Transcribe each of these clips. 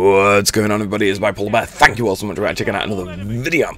What's going on everybody, it's Bipolar Bear. Thank you all so much for checking out another video.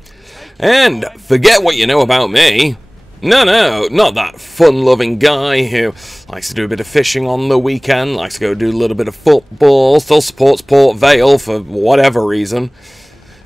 And forget what you know about me. No, no, not that fun-loving guy who likes to do a bit of fishing on the weekend, likes to go do a little bit of football, still supports Port Vale for whatever reason.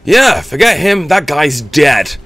Yeah, forget him, that guy's dead.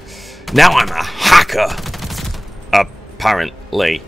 Now I'm a hacker. Apparently.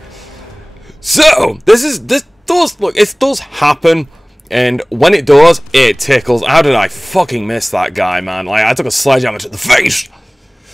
So, this is, this does, look, it does happen and when it does, it tickles. How did I fucking miss that guy, man? Like, I took a sledgehammer to the face.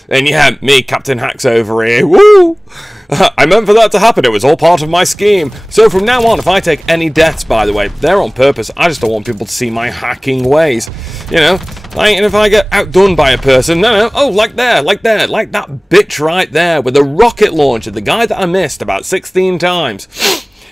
And yeah, me, Captain Hacks over here. Woo! I meant for that to happen. It was all part of my scheme. So from now on, if I take any deaths, by the way, they're on purpose. I just don't want people to see my hacking ways. You know? Like, and if I get outdone by a person, no, no, oh, like there, like there, like that bitch right there with the rocket launcher, the guy that I missed about 16 times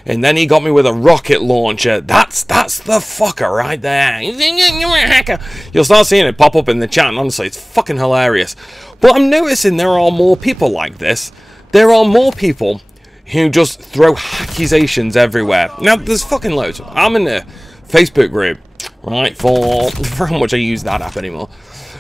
and then he got me with a rocket launcher. That's that's the fucker right there. You're a hacker. You'll start seeing it pop up in the chat, and honestly, it's fucking hilarious. But I'm noticing there are more people like this. There are more people who just throw accusations everywhere. Now, there's fucking loads. I'm in a Facebook group, right, for, for how much I use that app anymore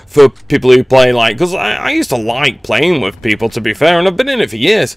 for people who play like because I, I, used to like playing with people to be fair and I've been in it for years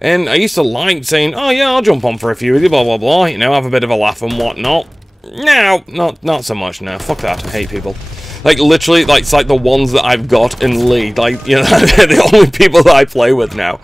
and I used to like saying, oh yeah, I'll jump on for a few with you, blah, blah, blah, you know, have a bit of a laugh and whatnot. Now, not not so much now. Fuck that. I hate people. Like, literally, like, it's like the ones that I've got in League. Like, you know, they're the only people that I play with now.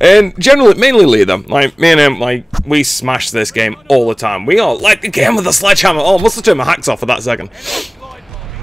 And generally, mainly leader. Like, me and him, like, we smash this game all the time. We all, like, the game with a sledgehammer. Oh, I must have turned my hacks off for that second.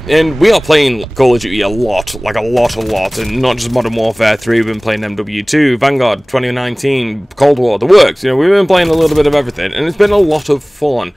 And we are playing Call of Duty a lot, like a lot, a lot, and not just Modern Warfare 3, we've been playing MW2, Vanguard 2019, Cold War, the works, you know, we've been playing a little bit of everything, and it's been a lot of fun.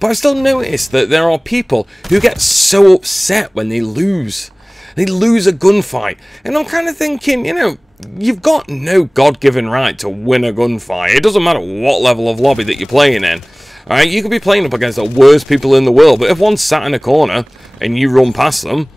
But I've still notice that there are people who get so upset when they lose. They lose a gunfight. And I'm kind of thinking, you know, you've got no God-given right to win a gunfight. It doesn't matter what level of lobby that you're playing in. Alright, you could be playing up against the worst people in the world, but if one's sat in a corner and you run past them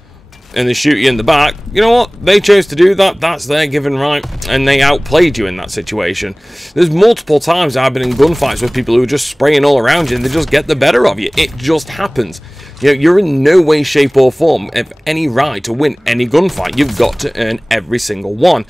and they shoot you in the back, you know what? They chose to do that. That's their given right, and they outplayed you in that situation. There's multiple times I've been in gunfights with people who are just spraying all around you and they just get the better of you. It just happens. You know, you're in no way, shape, or form of any right to win any gunfight. You've got to earn every single one.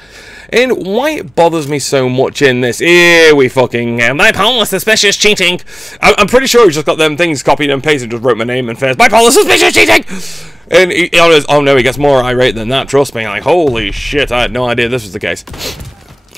And why it bothers me so much in this, here we fucking uh, bipolar suspicious cheating. I'm pretty sure he just got them things copied and pasted, just wrote my name and first bipolar suspicious cheating. And he, oh no, he gets more irate than that. Trust me. Like holy shit, I had no idea this was the case.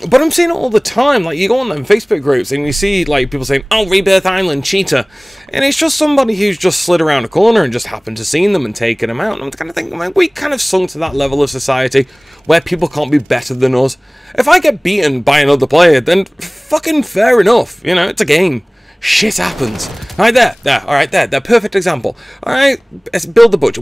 But I'm seeing it all the time. Like, you go on them Facebook groups and you see, like, people saying, oh, Rebirth Island, cheater. And it's just somebody who's just slid around a corner and just happened to see them and taken them out. And I'm kind of thinking, like, we kind of sunk to that level of society where people can't be better than us. If I get beaten by another player, then fucking fair enough. You know, it's a game. Shit happens. Right there, there, alright, there, there, perfect example. Alright, let's build the butcher,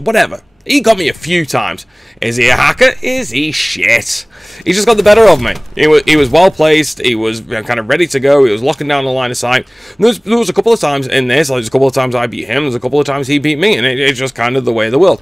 whatever. He got me a few times. Is he a hacker? Is he shit? He just got the better of me. He was, he was well placed. He was kind of ready to go. He was locking down the line of sight. There was, there was, a couple of times in this, there's a couple of times I beat him. There's a couple of times he beat me. And it, it's just kind of the way of the world.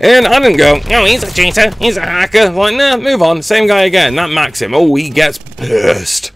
And I didn't go, oh, he's a cheater. He's a hacker. Like, nah, move on. Same guy again. That Maxim. Oh, he gets pissed.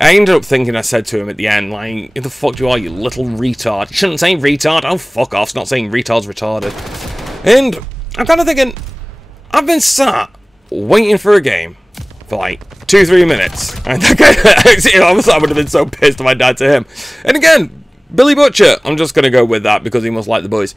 I ended up thinking I said to him at the end, like, who the fuck you are, you little retard? You shouldn't say retard. Oh, fuck off. It's not saying retard's retarded. And I'm kind of thinking, I've been sat waiting for a game for like two, three minutes. And that guy, I would have been so pissed if I died to him. And again, Billy Butcher. I'm just going to go with that because he must like the boys.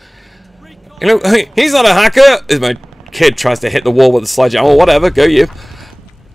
You know, he's not a hacker. If my kid tries to hit the wall with a sledgehammer, whatever, go you.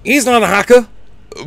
He's not a hacker.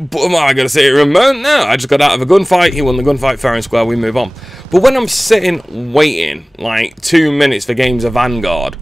But am I going to say Ramon? No, I just got out of a gunfight. He won the gunfight fair and square. We move on. But when I'm sitting waiting like two minutes for games of Vanguard,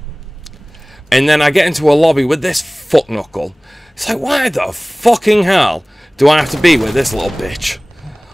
and then I get into a lobby with this fuck knuckle. It's like, why the fucking hell do I have to be with this little bitch?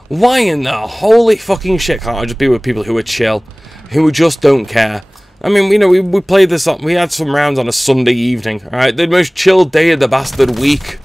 Why in the holy fucking shit can't I just be with people who are chill, who just don't care? I mean, you know, we, we played this on, we had some rounds on a Sunday evening, alright? The most chill day of the bastard week.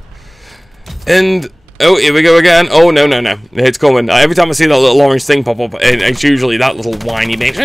And, oh, here we go again. Oh, no, no, no. It's coming. Every time I see that little orange thing pop up, it's usually that little whiny bitch.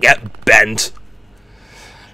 Get bent.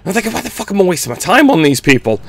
I'm thinking, why the fuck am I wasting my time on these people?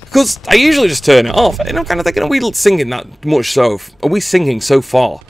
Because I usually just turn it off, and I'm kind of thinking, are we singing that much so? Are we singing so far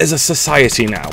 as a society now?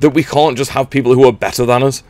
that we can't just have people who are better than us?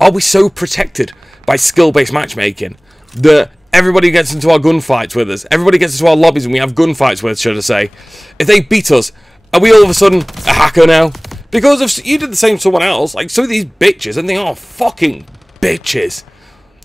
Are we so protected by skill-based matchmaking that everybody gets into our gunfights with us? Everybody gets into our lobbies and we have gunfights with, should I say? If they beat us, are we all of a sudden a hacker now? Because if you did the same to someone else, like some of these bitches, and they are fucking bitches.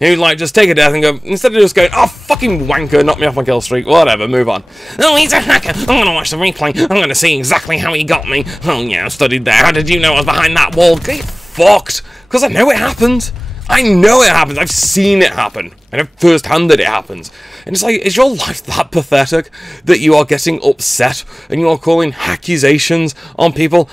Who like just take a death and go instead of just going, oh fucking wanker, knock me off my kill streak, whatever, move on. Oh, he's a hacker. I'm gonna watch the replay. I'm gonna see exactly how he got me. Oh yeah, I studied there. How did you know I was behind that wall? Get fucked. Because I know it happens. I know it happens. I've seen it happen. Know firsthand that it happens. And it's like, is your life that pathetic that you are getting upset and you are calling accusations on people?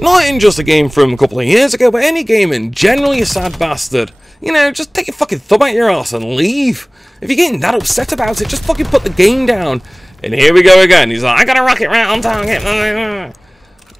Not in just a game from a couple of years ago, but any game in general, you sad bastard. You know, just take your fucking thumb out your ass and leave. If you're getting that upset about it, just fucking put the game down. And here we go again. He's like, I got a rocket right on target.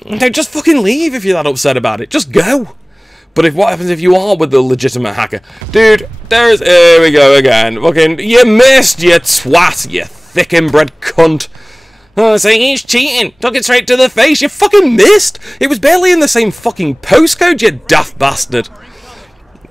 No, just fucking leave if you're that upset about it. Just go. But if what happens if you are with the legitimate hacker? Dude, there's... Here we go again. Fucking... You missed, you twat, you thick inbred cunt. Oh, saying he's cheating. Took it straight to the face. You fucking missed. It was barely in the same fucking postcode, you daft bastard.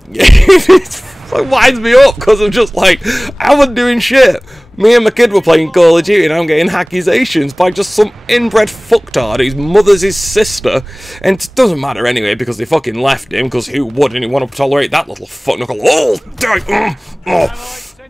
it winds me up because I'm just like, I wasn't doing shit. Me and my kid were playing Call of Duty and I'm getting accusations by just some inbred fucktard whose mother's his sister. And it doesn't matter anyway because they fucking left him because who wouldn't want to tolerate that little fuck knuckle? Oh, mm, oh,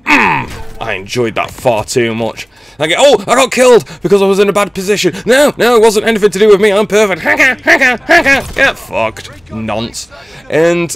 mm. I enjoyed that far too much. I get, oh, I got killed because I was in a bad position. No, no, it wasn't anything to do with me. I'm perfect. Hacker, hacker, hacker. Get fucked. Nonce. And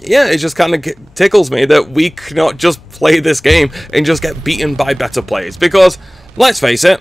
yeah, it just kind of tickles me that we cannot just play this game and just get beaten by better players. Because, let's face it,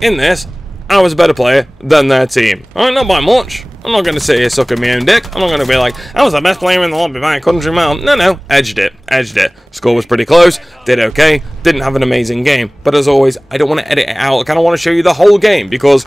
in this, I was a better player than their team. Alright, not by much. I'm not going to sit here sucking my own dick. I'm not going to be like, I was the best player in the lobby by a country mile. No, no, edged it, edged it. Score was pretty close, did okay, didn't have an amazing game. But as always, I don't want to edit it out. I kind of want to show you the whole game because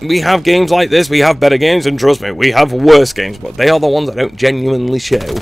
we have games like this, we have better games, and trust me, we have worse games, but they are the ones I don't genuinely show.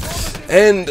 And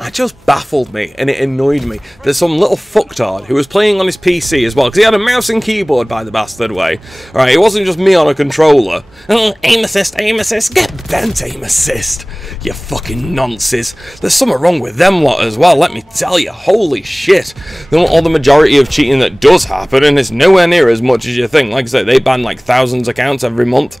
it just baffled me and it annoyed me. There's some little fucktard who was playing on his PC as well, because he had a mouse and keyboard by the bastard way. Alright, it wasn't just me on a controller. Oh, aim assist, aim assist, get bent aim assist. You fucking nonsense. There's something wrong with them lot as well, let me tell you. Holy shit. All the majority of cheating that does happen, and it's nowhere near as much as you think. Like I said, they ban like thousands of accounts every month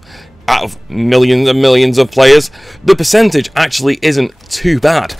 out of millions and millions of players. The percentage actually isn't too bad.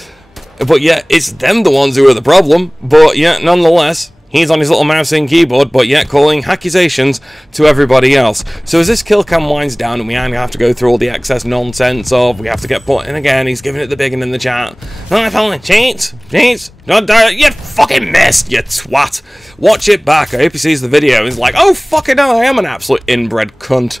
But yeah, it's them the ones who are the problem. But yeah, nonetheless, he's on his little mouse and keyboard, but yet calling accusations to everybody else. So as this kill cam winds down and we have to go through all the excess nonsense of we have to get put in again, he's giving it the big in the chat. Oh, I found cheats, cheats, don't die, you fucking missed, you twat. Watch it back, I hope he sees the video he's like, oh fucking hell, I am an absolute inbred cunt.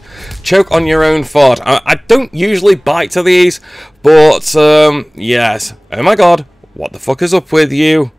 Choke on your own fart. I, I don't usually bite to these, but um, yes. Oh my god, what the fuck is up with you?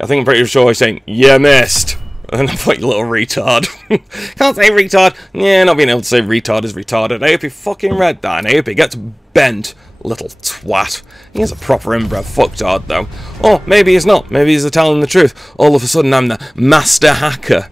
I think I'm pretty sure he's saying, you missed. And I'm like, little retard. Can't say retard. Yeah, not being able to say retard is retarded. I hope he fucking read that, and I hope he gets bent, little twat. He is a proper inbred fucktard, though. Or maybe he's not. Maybe he's telling the truth. All of a sudden, I'm the master hacker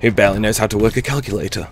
who barely knows how to work a calculator.